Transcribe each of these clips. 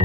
I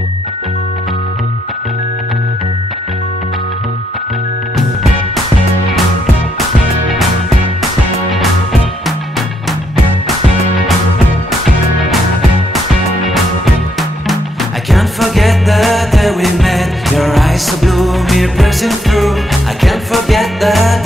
can't forget the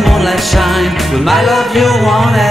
With my love, you won't ever